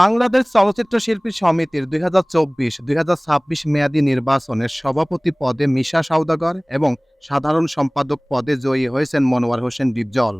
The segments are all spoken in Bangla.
বাংলাদেশ চলচ্চিত্র শিল্পী সমিতির দুই হাজার চব্বিশ, দুই হাজার ছাব্বিশ মেয়াদী নির্বাচনের সভাপতি পদে মিশা সাউদাগর এবং সাধারণ সম্পাদক পদে জয়ী হয়েছেন মনোয়ার হোসেন ডিপজল।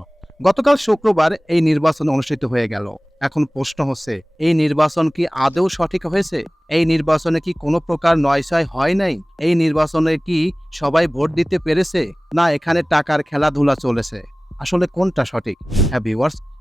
গতকাল শুক্রবার এই নির্বাচন অনুষ্ঠিত হয়ে গেল। এখন প্রশ্ন হচ্ছে, এই নির্বাচন কি আদৌ সঠিক হয়েছে? এই নির্বাচনে কি কোনো প্রকার নয়ছয় হয় নাই? এই নির্বাচনে কি সবাই ভোট দিতে পেরেছে? না, এখানে টাকার খেলাধুলা চলেছে। আসলে কোনটা সঠিক? হ্যাঁ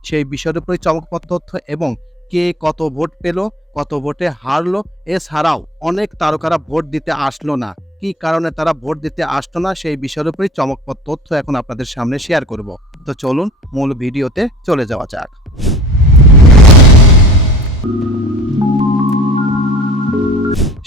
সেই বিষয়ের উপরে চমকপ্রদ তথ্য এবং কে কত ভোট পেল, কত ভোটে হারলো, এছাড়াও অনেক তারকারা ভোট দিতে আসলো না। কি কারণে তারা ভোট দিতে আসলো না, সেই বিষয়ের উপরে চমকপ্রদ তথ্য এখন আপনাদের সামনে শেয়ার করব। তো চলুন মূল ভিডিওতে চলে যাওয়া যাক।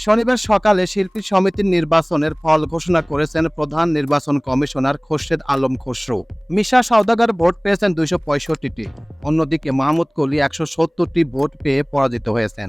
শনিবার সকালে শিল্পী সমিতির নির্বাচনের ফল ঘোষণা করেছেন প্রধান নির্বাচন কমিশনার খোরশেদ আলম খসরু। মিশা সওদাগর ভোট পেয়েছেন দুইশো পঁয়ষট্টিটি। অন্যদিকে মাহমুদ কলি একশো সত্তরটি ভোট পেয়ে পরাজিত হয়েছেন।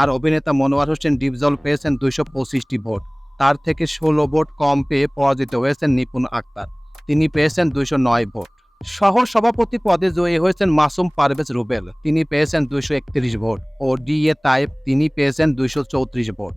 আর অভিনেতা মনোয়ার হোসেন ডিপজল পেয়েছেন দুইশো পঁচিশটি ভোট। তার থেকে ষোলো ভোট কম পেয়ে পরাজিত হয়েছেন নিপুণ আক্তার। তিনি পেয়েছেন দুইশো নয় ভোট। সহ সভাপতি পদে জয়ী হয়েছেন মাসুম পারভেজ রুবেল। তিনি পেয়েছেন দুইশো একত্রিশ ভোট। ও ডি এ তাইব তিনি পেয়েছেন দুইশো চৌত্রিশ ভোট।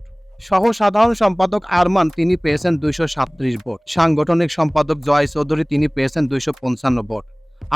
সহ সাধারণ সম্পাদক আরমান, তিনি পেয়েছেন দুইশো সাতত্রিশ ভোট। সাংগঠনিক সম্পাদক জয় চৌধুরী, তিনি পেয়েছেন দুইশো পঞ্চান্ন ভোট।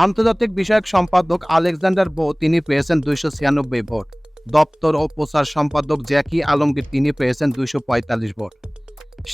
আন্তর্জাতিক বিষয়ক সম্পাদক আলেকজান্ডার বো, তিনি পেয়েছেন দুইশো ছিয়ানব্বই ভোট। দপ্তর ও প্রচার সম্পাদক জ্যাকি আলমগীর, তিনি পেয়েছেন দুইশো পঁয়তাল্লিশ ভোট।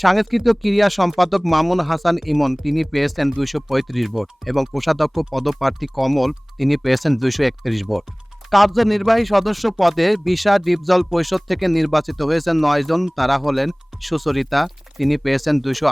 সাংস্কৃতিক ক্রিয়া সম্পাদক মামুন হাসান ইমন, তিনি পেয়েছেন দুইশো পঁয়ত্রিশ ভোট। এবং কোষাধ্যক্ষ পদপ্রার্থী কমল, তিনি পেয়েছেন দুইশো একত্রিশ ভোট। কার্যনির্বাহী সদস্য পদে বিশা ডিপজল পরিষদ থেকে নির্বাচিত হয়েছেন নয়জন। তারা হলেন সুচরিতা, তিনি পেয়েছেন দুশো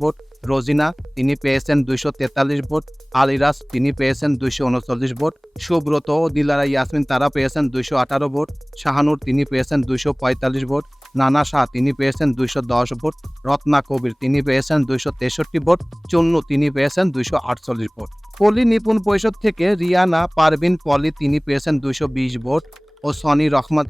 ভোট। রোজিনা, তিনি পেয়েছেন দুইশো তেতাল্লিশ ভোট। আলিরাজ, তিনি পেয়েছেন দুইশো উনচল্লিশ ভোট। সুব্রত ও দিলারা ইয়াসমিন, তারা পেয়েছেন দুইশো আঠারো ভোট। শাহানুর, তিনি পেয়েছেন দুইশো পঁয়তাল্লিশ ভোট। নানা শাহ, তিনি পেয়েছেন দুইশো দশ ভোট। রত্না কবির, তিনি পেয়েছেন দুইশো তেষট্টি ভোট। চুন্নু, তিনি পেয়েছেন দুইশো আটচল্লিশ ভোট। পলি নিপুণ পরিষদ থেকে রিয়ানা পারভিন, পলি, তিনি পেয়েছেন দুইশো বিশ ভোট। ও সনি রহমান,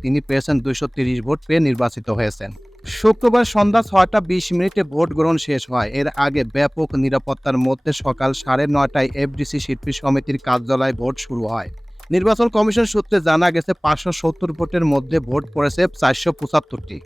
তিনি পেয়েছেন দুইশো তিরিশ ভোট। পেয়ে নির্বাচিত হয়েছেন। শুক্রবার সন্ধ্যা ছয়টা বিশ মিনিটে ভোট গ্রহণ শেষ হয়। এর আগে ব্যাপক নিরাপত্তার মধ্যে সকাল সাড়ে নয়টায় এফডিসি শিল্পী সমিতির কার্যালয়ে ভোট শুরু হয়। নির্বাচন কমিশন সূত্রে জানা গেছে, পাঁচশো সত্তর ভোটের মধ্যে ভোট পড়েছে চারশো পঁচাত্তরটি।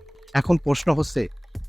এখন প্রশ্ন হচ্ছে,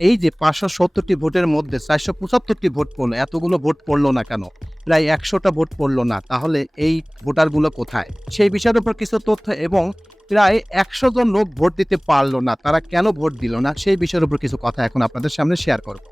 এই যে পাঁচশো সত্তরটি ভোটের মধ্যে চারশো পঁচাত্তরটি ভোট পড়ল, এতগুলো ভোট পড়ল না কেন? প্রায় একশোটা ভোট পড়ল না, তাহলে এই ভোটারগুলো কোথায়? সেই বিষয়ের উপর কিছু তথ্য এবং প্রায় একশো জন লোক ভোট দিতে পারল না। তারা কেন ভোট দিল না? সেই বিষয়ের উপর কিছু কথা এখন আপনাদের সামনে শেয়ার করব।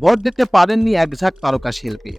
ভোট দিতে পারেননি একঝাক তারকা শিল্পী।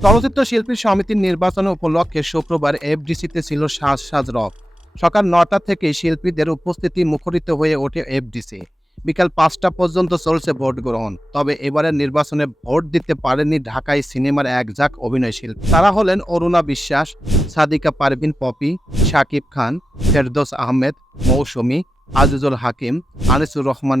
চলচ্চিত্র শিল্পী সমিতির নির্বাচন উপলক্ষে শুক্রবার এফডিসিতে ছিল সাজ সাজ রক সকাল নটা থেকে শিল্পীদের উপস্থিতি মুখরিত হয়ে ওঠে এফডিসি। বিকাল পাঁচটা পর্যন্ত চলছে ভোট গ্রহণ, তবে এবারের নির্বাচনে ভোট দিতে পারেননি ঢাকায় সিনেমার এক ঝাঁক শিল্পী। তারা হলেন অরুণা বিশ্বাস, সাদিকা পারভিন পপি, শাকিব খান, ফেরদোস আহমেদ, মৌসুমী, আজিজুল হাকিম, আনিসুর রহমান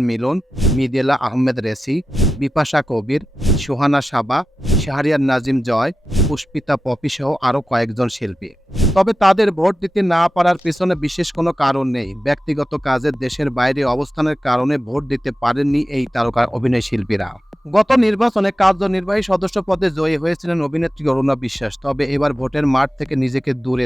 মিলন, মিদেলা আহমেদ রেসি বিপাশা কবির, সুহানা সাবা, শাহরিয়ার নাজিম জয়, পুষ্পিতা পপি সহ আরও কয়েকজন শিল্পী। তবে তাদের ভোট দিতে না পারার পিছনে বিশেষ কোনো কারণ নেই। ব্যক্তিগত কাজের দেশের বাইরে অবস্থানের কারণে ভোট দিতে পারেননি এই তারকা অভিনয় শিল্পীরা। গত নির্বাচনে কার্যনির্বাহী সদস্য পদে জয়ী হয়েছিলেন অভিনেত্রী অরুণা বিশ্বাস, তবে এবার ভোটের মাঠ থেকে নিজেকে দূরে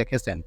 রেখেছেন।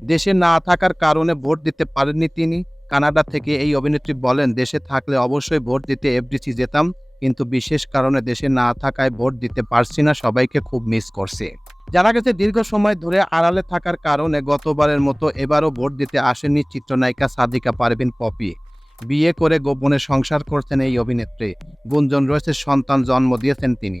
দেশে না থাকার কারণে ভোট দিতে পারেননি তিনি। কানাডা থেকে এই অভিনেত্রী বলেন, দেশে থাকলে অবশ্যই ভোট দিতে এফডিসি যেতাম কিন্তু বিশেষ কারণে দেশে না থাকায় ভোট দিতে পারছি না, সবাইকে খুব মিস করছে। জানা গেছে, দীর্ঘ সময় ধরে আড়ালে থাকার কারণে গতবারের মতো এবারও ভোট দিতে আসেননি চিত্রনায়িকা সাদিকা পারভিন পপি। বিয়ে করে গোপনে সংসার করছেন এই অভিনেত্রী। গুঞ্জন রয়েছে, সন্তান জন্ম দিয়েছেন তিনি।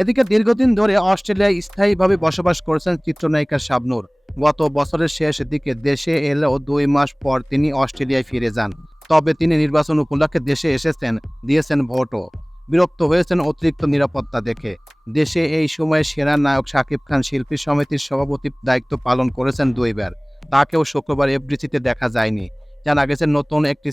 এদিকে দীর্ঘদিন ধরে অস্ট্রেলিয়ায় স্থায়ীভাবে বসবাস করছেন চিত্রনায়িকা শাবনূর। গত বছরের শেষ দিকে দেশে এলেও দুই মাস পর তিনি অস্ট্রেলিয়ায় ফিরে যান। তবে তিনি নির্বাচন উপলক্ষে দেশে এসেছেন, দিয়েছেন ভোটও। বিরক্ত হয়েছেন অতিরিক্ত নিরাপত্তা দেখে। দেশে এই সময়ে সেরা নায়ক শাকিব খান শিল্পী সমিতির সভাপতির দায়িত্ব পালন করেছেন দুইবার। তাকেও শুক্রবার এফডিসিতে দেখা যায়নি। জানা গেছে, নতুন একটি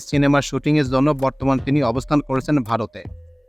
সিনেমার শুটিংয়ের জন্য বর্তমান তিনি অবস্থান করেছেন ভারতে।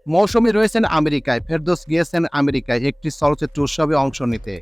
মৌসুমী রয়েছেন আমেরিকায়। ফেরদোস গিয়েছেন আমেরিকায় একটি চলচ্চিত্র উৎসবে অংশ নিতে।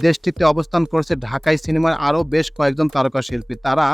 দেশটিতে অবস্থান করেছে ঢাকায় সিনেমার আরও বেশ কয়েকজন তারকা শিল্পী তারা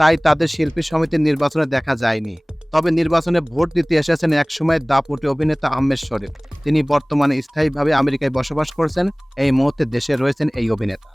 তাই তাদের শিল্পী সমিতির নির্বাচনে দেখা যায়নি। তবে নির্বাচনে ভোট দিতে এসেছেন একসময় দাপটি অভিনেতা আহমেদ শরীফ। তিনি বর্তমানে স্থায়ীভাবে আমেরিকায় বসবাস করছেন। এই মুহূর্তে দেশে রয়েছেন এই অভিনেতা।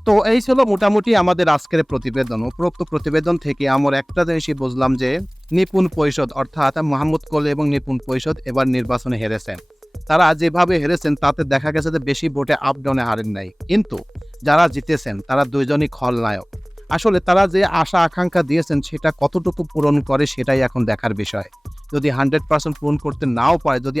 তো এই ছিল মোটামুটি আমাদের আজকের প্রতিবেদন। উপরোক্ত প্রতিবেদন থেকে আমার একটা জিনিসই বুঝলাম যে, নিপুণ পরিষদ অর্থাৎ মোহাম্মদ কোলে এবং নিপুণ পরিষদ এবার নির্বাচনে হেরেছেন। তারা যেভাবে হেরেছেন, তাতে দেখা গেছে যে বেশি ভোটে আপ ডাউনে হারেন নাই। কিন্তু যারা জিতেছেন, তারা দুইজনই খলনায়ক। আসলে তারা যে আশা, আকাঙ্ক্ষা দিয়েছেন সেটা কতটুকু পূরণ করে সেটাই এখন দেখার বিষয়। যদি হান্ড্রেড পার্সেন্ট পূরণ করতে নাও পারে, যদি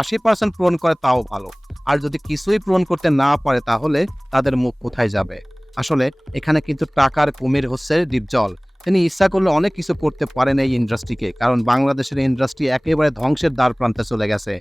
আশি পার্সেন্ট পূরণ করে তাও ভালো। আর যদি কিছুই পূরণ করতে না পারে তাহলে তাদের মুখ কোথায় যাবে? আসলে এখানে কিন্তু টাকার কুমির হচ্ছে ডিপজল তিনি ইচ্ছা করলে অনেক কিছু করতে পারেন এই ইন্ডাস্ট্রিকে, কারণ বাংলাদেশের ইন্ডাস্ট্রি একেবারে ধ্বংসের দ্বার প্রান্তে চলে গেছে।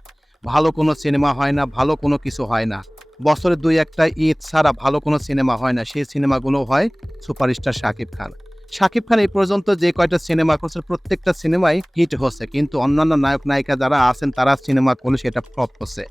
ভালো কোনো সিনেমা হয় না, ভালো কোনো কিছু হয় না। বছরে দুই একটা ঈদ ছাড়া ভালো কোনো সিনেমা হয় না। সেই সিনেমাগুলো হয় সুপারস্টার শাকিব খান। শাকিব খান এই পর্যন্ত যে কয়টা সিনেমা করছে, প্রত্যেকটা সিনেমাই হিট হচ্ছে। কিন্তু অন্যান্য নায়ক, নায়িকা যারা আছেন, তারা সিনেমা করলে সেটা ফ্লপ হচ্ছে।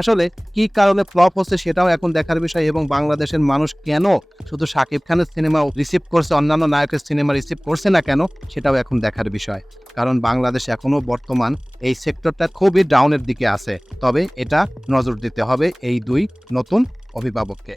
আসলে কি কারণে ফ্লপ হচ্ছে সেটাও এখন দেখার বিষয় এবং বাংলাদেশের মানুষ কেন শুধু শাকিব খানের সিনেমা রিসিভ করছে, অন্যান্য নায়কের সিনেমা রিসিভ করছে না কেন, সেটাও এখন দেখার বিষয়। কারণ বাংলাদেশ এখনও বর্তমান এই সেক্টরটা খুবই ডাউনের দিকে আছে। তবে এটা নজর দিতে হবে এই দুই নতুন অভিভাবককে।